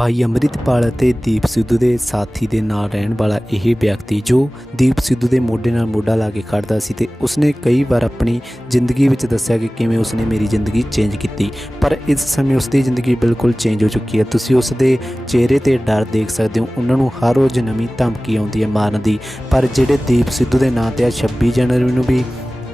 ਭਾਈ ਅੰਮ੍ਰਿਤਪਾਲ ਅਤੇ ਦੀਪ ਸਿੱਧੂ ਦੇ ਸਾਥੀ ਦੇ ਨਾਲ ਰਹਿਣ ਵਾਲਾ ਇਹ ਵਿਅਕਤੀ ਜੋ ਦੀਪ ਸਿੱਧੂ ਦੇ ਮੋਢੇ ਨਾਲ ਮੋਢਾ ਲਾ ਕੇ ਖੜਦਾ ਸੀ ਤੇ ਉਸਨੇ ਕਈ ਵਾਰ ਆਪਣੀ ਜ਼ਿੰਦਗੀ ਵਿੱਚ ਦੱਸਿਆ ਕਿ ਕਿਵੇਂ ਉਸਨੇ ਮੇਰੀ ਜ਼ਿੰਦਗੀ ਚੇਂਜ ਕੀਤੀ। ਪਰ ਇਸ ਸਮੇਂ ਉਸਦੀ ਜ਼ਿੰਦਗੀ ਬਿਲਕੁਲ ਚੇਂਜ ਹੋ ਚੁੱਕੀ ਹੈ। ਤੁਸੀਂ ਉਸਦੇ ਚਿਹਰੇ ਤੇ ਡਰ ਦੇਖ ਸਕਦੇ ਹੋ। ਉਹਨਾਂ ਨੂੰ ਹਰ ਰੋਜ਼ ਨਵੀਂ ਧਮਕੀ ਆਉਂਦੀ ਹੈ ਮਾਰਨ ਦੀ। ਪਰ ਜਿਹੜੇ ਦੀਪ ਸਿੱਧੂ ਦੇ ਨਾਂ ਤੇ ਆ 26 ਜਨਵਰੀ ਨੂੰ ਵੀ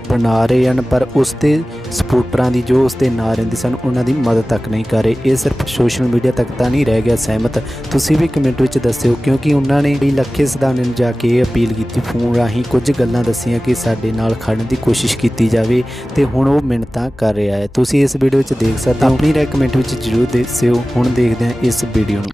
ਬਣਾ ਰਹੇ ਹਨ, ਪਰ ਉਸ ਦੇ ਸਪੋਰਟਰਾਂ ਦੀ ਜੋ ਉਸ ਦੇ ਨਾਂ ਰਹਿੰਦੇ ਸਨ, ਉਹਨਾਂ ਦੀ ਮਦਦ ਤੱਕ ਨਹੀਂ ਕਰ ਰਹੇ। ਇਹ ਸਿਰਫ ਸੋਸ਼ਲ ਮੀਡੀਆ ਤੱਕ ਤਾਂ ਨਹੀਂ ਰਹਿ ਗਿਆ, ਸਹਿਮਤ। ਤੁਸੀਂ ਵੀ ਕਮੈਂਟ ਵਿੱਚ ਦੱਸਿਓ, ਕਿਉਂਕਿ ਉਹਨਾਂ ਨੇ ਵੀ ਲੱਖੇ ਸਦਾਨੇ ਨੂੰ ਜਾ ਕੇ ਇਹ ਅਪੀਲ ਕੀਤੀ, ਫੋਨ ਰਾਹੀਂ ਕੁਝ ਗੱਲਾਂ ਦੱਸੀਆਂ ਕਿ ਸਾਡੇ ਨਾਲ ਖੜਨ ਦੀ ਕੋਸ਼ਿਸ਼ ਕੀਤੀ ਜਾਵੇ, ਤੇ ਹੁਣ ਉਹ ਮਿੰਨਤਾਂ ਕਰ ਰਿਹਾ ਹੈ। ਤੁਸੀਂ ਇਸ ਵੀਡੀਓ ਵਿੱਚ ਦੇਖ ਸਕਦੇ ਹੋ। ਆਪਣੀ ਰਾਏ ਕਮੈਂਟ ਵਿੱਚ ਜ਼ਰੂਰ ਦੱਸਿਓ। ਹੁਣ ਦੇਖਦੇ ਹਾਂ ਇਸ ਵੀਡੀਓ ਨੂੰ।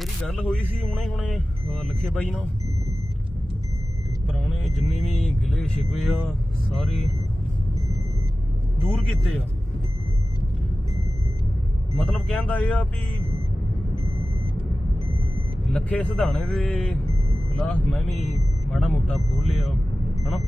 ਮੇਰੀ ਗੱਲ ਹੋਈ ਸੀ ਹੁਣੇ ਹੁਣੇ ਲੱਖੇ ਬਾਈ ਨਾਲ। ਜਿੰਨੇ ਵੀ ਗਿਲੇ ਸ਼ਿਕਵੇ ਆ, ਸਾਰੇ ਦੂਰ ਕੀਤੇ ਆ। ਮਤਲਬ ਕਹਿੰਦਾ ਇਹ ਆ ਵੀ ਲੱਖੇ ਸਿਧਾਣੇ ਦੇ ਖਿਲਾਫ ਮੈਂ ਵੀ ਮਾੜਾ ਮੋਟਾ ਬੋਲਿਆ ਹਨਾ?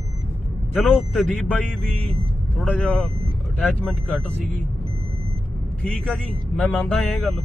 ਚਲੋ, ਤੇ ਦੀਪ ਬਾਈ ਦੀ ਥੋੜਾ ਜਿਹਾ ਅਟੈਚਮੈਂਟ ਘੱਟ ਸੀਗੀ। ਠੀਕ ਆ ਜੀ, ਮੈਂ ਮੰਨਦਾ ਇਹ ਗੱਲ।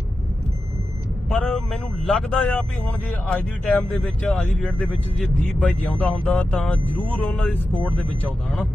ਪਰ ਮੈਨੂੰ ਲੱਗਦਾ ਆ ਵੀ ਹੁਣ ਜੇ ਅੱਜ ਦੀ ਟਾਈਮ ਦੇ ਵਿੱਚ, ਅੱਜ ਦੀ ਡੇਟ ਦੇ ਵਿੱਚ ਜੇ ਦੀਪ ਬਾਈ ਜਿਉਂਦਾ ਹੁੰਦਾ, ਤਾਂ ਜ਼ਰੂਰ ਉਹਨਾਂ ਦੀ ਸਪੋਰਟ ਦੇ ਵਿੱਚ ਆਉਂਦਾ, ਹਨਾ?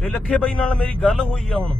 ਤੇ ਲੱਖੇ ਬਾਈ ਨਾਲ ਮੇਰੀ ਗੱਲ ਹੋਈ ਆ ਹੁਣ,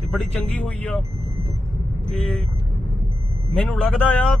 ਤੇ ਬੜੀ ਚੰਗੀ ਹੋਈ ਆ। ਤੇ ਮੈਨੂੰ ਲੱਗਦਾ ਆ,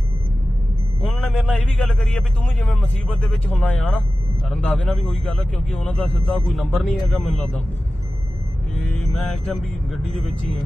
ਉਹਨਾਂ ਨੇ ਮੇਰੇ ਨਾਲ ਇਹ ਵੀ ਗੱਲ ਕਰੀ ਆ ਵੀ ਤੂੰ ਵੀ ਜਿਵੇਂ ਮੁਸੀਬਤ ਦੇ ਵਿੱਚ ਹੁੰਨਾ ਆ, ਹਨਾ? ਰੰਦਾਵੇ ਨਾਲ ਵੀ ਹੋਈ ਗੱਲ, ਕਿਉਂਕਿ ਉਹਨਾਂ ਦਾ ਸਿੱਧਾ ਕੋਈ ਨੰਬਰ ਨਹੀਂ ਹੈਗਾ ਮੈਨੂੰ ਲੱਗਦਾ। ਤੇ ਮੈਂ ਇਸ ਟਾਈਮ ਵੀ ਗੱਡੀ ਦੇ ਵਿੱਚ ਹੀ ਆ।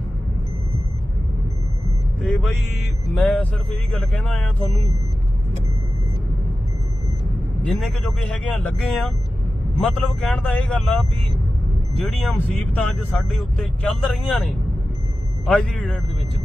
ਤੇ ਬਈ ਮੈਂ ਸਿਰਫ ਇਹੀ ਗੱਲ ਕਹਿਣਾ ਆ ਤੁਹਾਨੂੰ। ਜਿੰਨੇ ਕਿ ਜੋਗੇ ਹੈਗੇ ਆ, ਲੱਗੇ ਆ। ਮਤਲਬ ਕਹਿਣ ਦਾ ਇਹ ਗੱਲ ਆ ਵੀ ਜਿਹੜੀਆਂ ਮੁਸੀਬਤਾਂ ਅੱਜ ਸਾਡੇ ਉੱਤੇ ਚੱਲ ਰਹੀਆਂ ਨੇ, ਅੱਜ ਦੀ ਡੇਟ ਦੇ ਵਿੱਚ।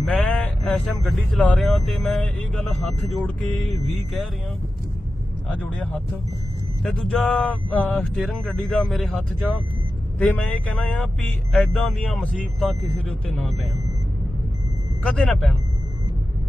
ਮੈਂ ਇਸ ਟਾਈਮ ਗੱਡੀ ਚਲਾ ਰਿਹਾ ਤੇ ਮੈਂ ਇਹ ਗੱਲ ਹੱਥ ਜੋੜ ਕੇ ਵੀ ਕਹਿ ਰਿਹਾ। ਆ ਜੋੜਿਆ ਹੱਥ। ਤੇ ਦੂਜਾ ਸਟੀਅਰਿੰਗ ਗੱਡੀ ਦਾ ਮੇਰੇ ਹੱਥ 'ਚ ਤੇ ਮੈਂ ਇਹ ਕਹਿਣਾ ਆ ਵੀ ਐਦਾਂ ਦੀਆਂ ਮੁਸੀਬਤਾਂ ਕਿਸੇ ਦੇ ਉੱਤੇ ਨਾ ਪੈਣ। ਕਦੇ ਨਾ ਪੈਣ।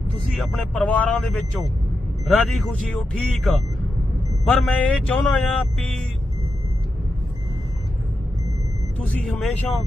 ਤੁਸੀਂ ਆਪਣੇ ਪਰਿਵਾਰਾਂ ਦੇ ਵਿੱਚੋਂ ਰਾਜੀ ਖੁਸ਼ੀ ਹੋ, ਠੀਕ ਆ। ਪਰ ਮੈਂ ਇਹ ਚਾਹੁੰਦਾ ਆ ਵੀ ਤੁਸੀਂ ਹਮੇਸ਼ਾ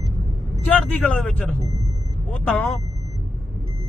ਚੜ੍ਹਦੀ ਕਲਾ ਦੇ ਵਿੱਚ ਰਹੋ। ਉਹ ਤਾਂ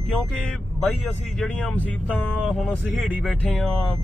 ਕਿਉਂਕਿ ਬਾਈ ਅਸੀਂ ਜਿਹੜੀਆਂ ਮੁਸੀਬਤਾਂ ਹੁਣ ਸਹੇੜੀ ਬੈਠੇ ਆ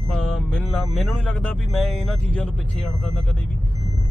ਮੈਨੂੰ ਮੈਨੂੰ ਨਹੀਂ ਲੱਗਦਾ ਵੀ ਮੈਂ ਇਹਨਾਂ ਚੀਜ਼ਾਂ ਤੋਂ ਪਿੱਛੇ ਹਟ ਸਕਦਾ ਕਦੇ ਵੀ।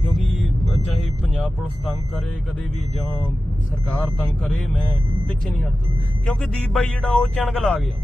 ਕਿਉਂਕਿ ਚਾਹੇ ਪੰਜਾਬ ਪੁਲਿਸ ਤੰਗ ਕਰੇ, ਕਦੇ ਵੀ ਜਾਂ ਸਰਕਾਰ ਤੰਗ ਕਰੇ, ਮੈਂ ਪਿੱਛੇ ਨਹੀਂ ਹਟ ਸਕਦਾ ਕਿਉਂਕਿ ਦੀਪ ਬਾਈ ਜਿਹੜਾ ਉਹ ਚਣਗਲ ਲਾ ਗਿਆ।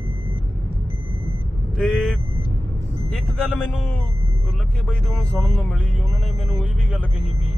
ਤੇ ਇੱਕ ਗੱਲ ਮੈਨੂੰ ਲੱਖੇ ਬਾਈ ਤੋਂ ਸੁਣਨ ਨੂੰ ਮਿਲੀ, ਉਹਨਾਂ ਨੇ ਮੈਨੂੰ ਇਹ ਵੀ ਗੱਲ ਕਹੀ ਵੀ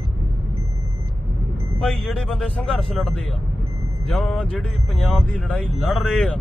ਭਾਈ ਜਿਹੜੇ ਬੰਦੇ ਸੰਘਰਸ਼ ਲੜਦੇ ਆ, ਜਾਂ ਜਿਹੜੇ ਪੰਜਾਬ ਦੀ ਲੜਾਈ ਲੜ ਰਹੇ ਆ,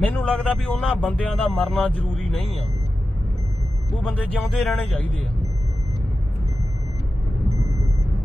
ਮੈਨੂੰ ਲੱਗਦਾ ਵੀ ਉਹਨਾਂ ਬੰਦਿਆਂ ਦਾ ਮਰਨਾ ਜ਼ਰੂਰੀ ਨਹੀਂ ਆ। ਉਹ ਬੰਦੇ ਜਿਉਂਦੇ ਰਹਿਣੇ ਚਾਹੀਦੇ ਆ।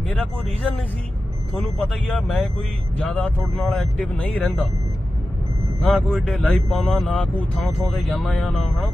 ਮੇਰਾ ਕੋਈ ਰੀਜ਼ਨ ਨਹੀਂ ਸੀ। ਤੁਹਾਨੂੰ ਪਤਾ ਹੀ ਆ, ਮੈਂ ਕੋਈ ਜ਼ਿਆਦਾ ਤੁਹਾਡੇ ਨਾਲ ਐਕਟਿਵ ਨਹੀਂ ਰਹਿੰਦਾ। ਨਾ ਕੋਈ ਡੇ ਲਾਈਵ ਪਾਉਣਾ, ਨਾ ਕੋਈ ਥਾਂ ਥਾਂ ਤੇ ਜਾਣਾ ਆ ਨਾ, ਹਨਾ?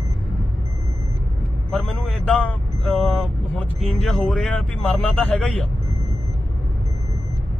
ਪਰ ਮੈਨੂੰ ਇਦਾਂ ਹੁਣ ਯਕੀਨ ਜਿਹਾ ਹੋ ਰਿਹਾ ਵੀ ਮਰਨਾ ਤਾਂ ਹੈਗਾ ਹੀ ਆ।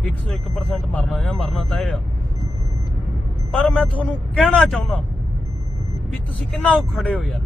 101% ਮਰਨਾ ਆ, ਮਰਨਾ ਤਾਂ ਇਹ ਆ। ਪਰ ਮੈਂ ਤੁਹਾਨੂੰ ਕਹਿਣਾ ਚਾਹੁੰਦਾ ਵੀ ਤੁਸੀਂ ਕਿੰਨਾ ਕੁ ਖੜੇ ਹੋ ਯਾਰ।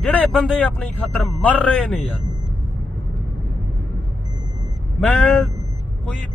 ਜਿਹੜੇ ਬੰਦੇ ਆਪਣੀ ਖਾਤਰ ਮਰ ਰਹੇ ਨੇ ਯਾਰ ਮੈਂ ਕੋਈ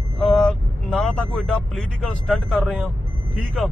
ਨਾ ਤਾਂ ਕੋਈ ਏਡਾ ਪੋਲੀਟੀਕਲ ਸਟੰਟ ਕਰ ਰਹੇ ਆ ਠੀਕ ਆ।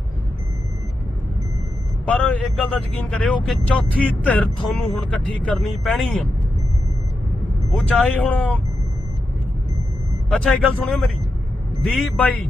ਪਰ ਇੱਕ ਗੱਲ ਦਾ ਯਕੀਨ ਕਰਿਓ ਕਿ ਚੌਥੀ ਧਿਰ ਤੁਹਾਨੂੰ ਹੁਣ ਇਕੱਠੀ ਕਰਨੀ ਪੈਣੀ ਆ। ਉਹ ਚਾਹੇ ਹੁਣ, ਅੱਛਾ, ਇੱਕ ਗੱਲ ਸੁਣਿਓ ਮੇਰੀ। ਦੀਪ ਬਾਈ,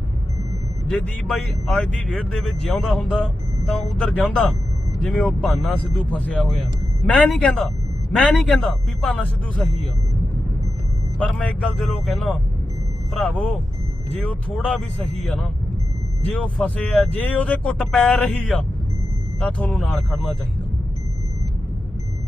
ਜੇ ਦੀਪ ਬਾਈ ਅੱਜ ਦੀ ਡੇਟ ਦੇ ਵਿੱਚ ਜਿਉਂਦਾ ਹੁੰਦਾ, ਤਾਂ ਉਧਰ ਜਾਂਦਾ, ਜਿਵੇਂ ਉਹ ਭਾਨਾ ਸਿੱਧੂ ਫਸਿਆ ਹੋਇਆ। ਮੈਂ ਨਹੀਂ ਕਹਿੰਦਾ, ਮੈਂ ਨਹੀਂ ਕਹਿੰਦਾ ਵੀ ਭਾਨਾ ਸਿੱਧੂ ਸਹੀ ਆ। ਪਰ ਮੈਂ ਇੱਕ ਗੱਲ ਦਿਲੋਂ ਕਹਿਣਾ ਭਰਾਵੋ, ਜੇ ਉਹ ਥੋੜਾ ਵੀ ਸਹੀ ਆ ਨਾ, ਜੇ ਉਹ ਫਸੇ ਆ, ਜੇ ਉਹਦੇ ਕੁੱਟ ਪੈ ਰਹੀ ਆ, ਤਾਂ ਤੁਹਾਨੂੰ ਨਾਲ ਖੜਨਾ ਚਾਹੀਦਾ।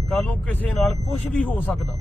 ਕੱਲ ਨੂੰ ਕਿਸੇ ਨਾਲ ਕੁਝ ਵੀ ਹੋ ਸਕਦਾ।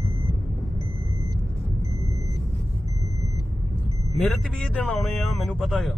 ਮੇਰੇ ਤੇ ਵੀ ਇਹ ਦਿਨ ਆਉਣੇ ਆ, ਮੈਨੂੰ ਪਤਾ ਆ,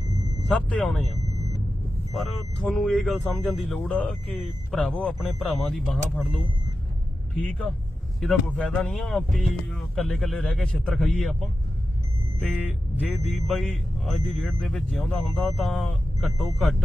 ਸਭ ਤੇ ਆਉਣੇ ਆ। ਪਰ ਤੁਹਾਨੂੰ ਇਹ ਗੱਲ ਸਮਝਣ ਦੀ ਲੋੜ ਆ ਕਿ ਭਰਾਵੋ, ਆਪਣੇ ਭਰਾਵਾਂ ਦੀ ਬਾਹਾਂ ਫੜ ਲਓ। ਠੀਕ ਆ? ਇਹਦਾ ਕੋਈ ਫਾਇਦਾ ਨਹੀਂ ਆ ਵੀ ਇਕੱਲੇ ਇਕੱਲੇ ਰਹਿ ਕੇ ਛਿੱਤਰ ਖਾਈਏ ਆਪਾਂ। ਤੇ ਜੇ ਦੀਪ ਬਾਈ ਅੱਜ ਦੀ ਡੇਟ ਦੇ ਵਿੱਚ ਜਿਉਂਦਾ ਹੁੰਦਾ, ਤਾਂ ਘੱਟੋ ਘੱਟ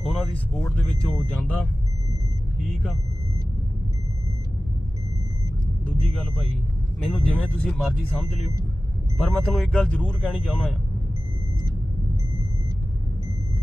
ਉਹਨਾਂ ਦੀ ਸਪੋਰਟ ਦੇ ਵਿੱਚ ਉਹ ਜਾਂਦਾ। ਠੀਕ ਆ? ਦੂਜੀ ਗੱਲ ਭਾਈ, ਮੈਨੂੰ ਜਿਵੇਂ ਤੁਸੀਂ ਮਰਜ਼ੀ ਸਮਝ ਲਿਓ, ਪਰ ਮੈਂ ਤੁਹਾਨੂੰ ਇੱਕ ਗੱਲ ਜ਼ਰੂਰ ਕਹਿਣੀ ਚਾਹੁੰਦਾ ਆ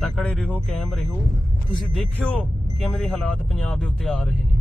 ਤਕੜੇ ਰਹੋ, ਕਾਇਮ ਰਹੋ। ਤੁਸੀਂ ਦੇਖਿਓ ਕਿਵੇਂ ਦੇ ਹਾਲਾਤ ਪੰਜਾਬ ਦੇ ਉੱਤੇ ਆ ਰਹੇ ਨੇ।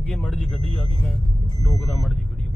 ਅੱਗੇ ਮੜ ਜੀ ਗੱਡੀ ਆ ਗਈ ਮੈਂ ਰੋਕਦਾ ਮੜ ਜੀ ਗੱਡੀ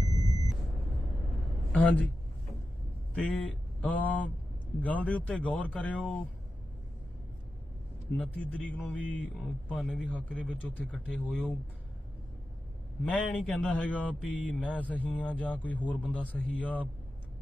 ਹਾਂਜੀ। ਤੇ ਅਹ, ਗੱਲ ਦੇ ਉੱਤੇ ਗੌਰ ਕਰਿਓ 29 ਤਰੀਕ ਨੂੰ ਵੀ ਭਾਨੇ ਦੀ ਹੱਕ ਦੇ ਵਿੱਚ ਉੱਥੇ ਇਕੱਠੇ ਹੋਇਓ। ਮੈਂ ਨਹੀਂ ਕਹਿੰਦਾ ਹੈਗਾ ਵੀ ਮੈਂ ਸਹੀ ਆ ਜਾਂ ਕੋਈ ਹੋਰ ਬੰਦਾ ਸਹੀ ਆ।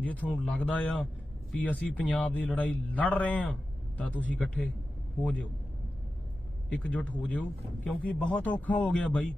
ਜੇ ਤੁਹਾਨੂੰ ਲੱਗਦਾ ਆ ਵੀ ਅਸੀਂ ਪੰਜਾਬ ਦੀ ਲੜਾਈ ਲੜ ਰਹੇ ਆ ਤਾਂ ਤੁਸੀਂ ਇਕੱਠੇ ਹੋ ਜਿਓ। ਇਕਜੁੱਟ ਹੋ ਜਿਓ ਕਿਉਂਕਿ ਬਹੁਤ ਔਖਾ ਹੋ ਗਿਆ ਬਾਈ।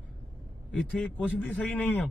ਇੱਥੇ ਕੁਝ ਵੀ ਸਹੀ ਨਹੀਂ ਆ।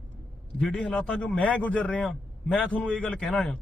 ਜਿਹੜੇ ਹਾਲਾਤਾਂ ਜੋ ਮੈਂ ਗੁਜ਼ਰ ਰਿਹਾ, ਮੈਂ ਤੁਹਾਨੂੰ ਇਹ ਗੱਲ ਕਹਿਣਾ ਆ।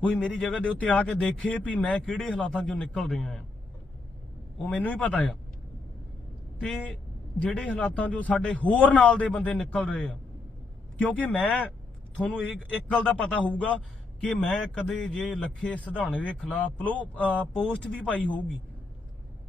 ਕੋਈ ਮੇਰੀ ਜਗ੍ਹਾ ਦੇ ਉੱਤੇ ਆ ਕੇ ਦੇਖੇ ਵੀ ਮੈਂ ਕਿਹੜੇ ਹਾਲਾਤਾਂ ਚੋਂ ਨਿਕਲ ਰਿਹਾ ਆ। ਉਹ ਮੈਨੂੰ ਹੀ ਪਤਾ ਆ। ਤੇ ਜਿਹੜੇ ਹਾਲਾਤਾਂ ਚੋਂ ਸਾਡੇ ਹੋਰ ਨਾਲ ਦੇ ਬੰਦੇ ਨਿਕਲ ਰਹੇ ਆ, ਕਿਉਂਕਿ ਮੈਂ ਤੁਹਾਨੂੰ ਇੱਕ ਇੱਕ ਗੱਲ ਦਾ ਪਤਾ ਹੋਊਗਾ ਕਿ ਮੈਂ ਕਦੇ ਜੇ ਲੱਖੇ ਸਿਧਾਣੇ ਦੇ ਖਿਲਾਫ ਪੋਸਟ ਵੀ ਪਾਈ ਹੋਊਗੀ।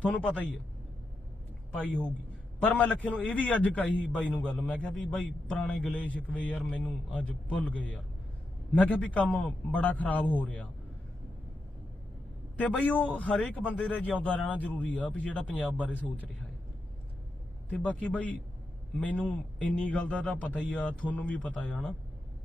ਤੁਹਾਨੂੰ ਪਤਾ ਹੀ ਹੈ ਪਾਈ ਹੋਊਗੀ। ਪਰ ਮੈਂ ਲੱਖੇ ਨੂੰ ਇਹ ਵੀ ਅੱਜ ਕਹੀ ਬਾਈ ਨੂੰ ਗੱਲ, ਮੈਂ ਕਿਹਾ ਵੀ ਬਾਈ ਪੁਰਾਣੇ ਗਲੇ ਸ਼ਿਕਵੇ ਯਾਰ ਮੈਨੂੰ ਅੱਜ ਭੁੱਲ ਗਏ ਯਾਰ। ਮੈਂ ਕਿਹਾ ਵੀ ਕੰਮ ਬੜਾ ਖਰਾਬ ਹੋ ਰਿਹਾ। ਤੇ ਬਈ ਉਹ ਹਰੇਕ ਬੰਦੇ ਦਾ ਜਿਉਂਦਾ ਰਹਿਣਾ ਜ਼ਰੂਰੀ ਆ ਵੀ ਜਿਹੜਾ ਪੰਜਾਬ ਬਾਰੇ ਸੋਚ ਰਿਹਾ ਹੈ। ਤੇ ਬਾਕੀ ਬਈ ਮੈਨੂੰ ਇੰਨੀ ਗੱਲ ਦਾ ਤਾਂ ਪਤਾ ਹੀ ਆ, ਤੁਹਾਨੂੰ ਵੀ ਪਤਾ ਆ ਨਾ।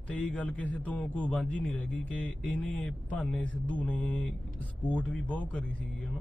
ਤੇ ਇਹ ਗੱਲ ਕਿਸੇ ਤੋਂ ਕੋਈ ਵਾਂਝੀ ਨਹੀਂ ਰਹਿ ਗਈ ਕਿ ਇਹਨੇ ਭਾਨੇ ਸਿੱਧੂ ਨੇ ਸਪੋਰਟ ਵੀ ਬਹੁਤ ਕਰੀ ਸੀ ਹਨਾ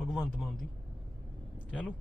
ਭਗਵੰਤ ਮਾਨ ਦੀ। ਚਲੋ।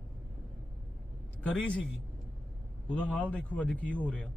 ਕਰੀ ਸੀਗੀ। ਉਹਦਾ ਹਾਲ ਦੇਖੋ ਅੱਜ ਕੀ ਹੋ ਰਿਹਾ।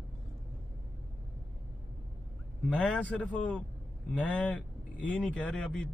ਮੈਂ ਸਿਰਫ, ਮੈਂ ਇਹ ਨਹੀਂ ਕਹਿ ਰਿਹਾ ਵੀ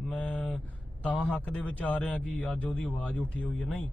ਮੈਂ ਤਾਂ ਹੱਕ ਦੇ ਵਿੱਚ ਆ ਰਿਹਾ ਕਿ ਅੱਜ ਉਹਦੀ ਆਵਾਜ਼ ਉੱਠੀ ਹੋਈ ਹੈ। ਨਹੀਂ।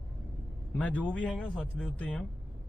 ਮੈਂ ਜੋ ਵੀ ਹੈਗਾ ਸੱਚ ਦੇ ਉੱਤੇ ਆ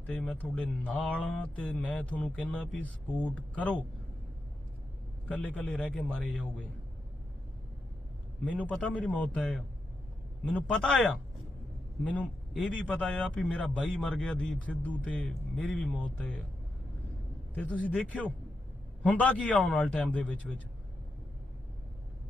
ਤੇ ਮੈਂ ਤੁਹਾਡੇ ਨਾਲ ਆ ਤੇ ਮੈਂ ਤੁਹਾਨੂੰ ਕਹਿੰਦਾ ਵੀ ਸਪੋਰਟ ਕਰੋ। ਕੱਲੇ ਕੱਲੇ ਰਹਿ ਕੇ ਮਾਰੇ ਜਾਓਗੇ। ਮੈਨੂੰ ਪਤਾ ਮੇਰੀ ਮੌਤ ਹੈ ਮੈਨੂੰ ਪਤਾ ਆ ਮੈਨੂੰ ਇਹ ਵੀ ਪਤਾ ਆ ਵੀ ਮੇਰਾ ਬਾਈ ਮਰ ਗਿਆ ਦੀਪ ਸਿੱਧੂ ਤੇ ਮੇਰੀ ਵੀ ਮੌਤ ਹੈ ਆ। ਤੇ ਤੁਸੀਂ ਦੇਖਿਓ, ਹੁੰਦਾ ਕੀ ਆ ਆਉਣ ਵਾਲੇ ਟਾਈਮ ਦੇ ਵਿੱਚ ਵਿੱਚ।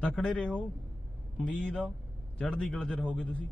ਤਕੜੇ ਰਹੋ, ਉਮੀਦ ਆ, ਚੜ੍ਹਦੀ ਕਲਾ 'ਚ ਰਹੋਗੇ ਤੁਸੀਂ।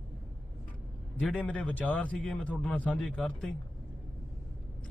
ਜਿਹੜੇ ਮੇਰੇ ਵਿਚਾਰ ਸੀਗੇ ਮੈਂ ਤੁਹਾਡੇ ਨਾਲ ਸਾਂਝੇ ਕਰਤੇ,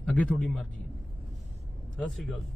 ਅੱਗੇ ਤੁਹਾਡੀ ਮਰਜ਼ੀ ਹੈ। ਸਤਿ ਸ਼੍ਰੀ ਅਕਾਲ ਜੀ।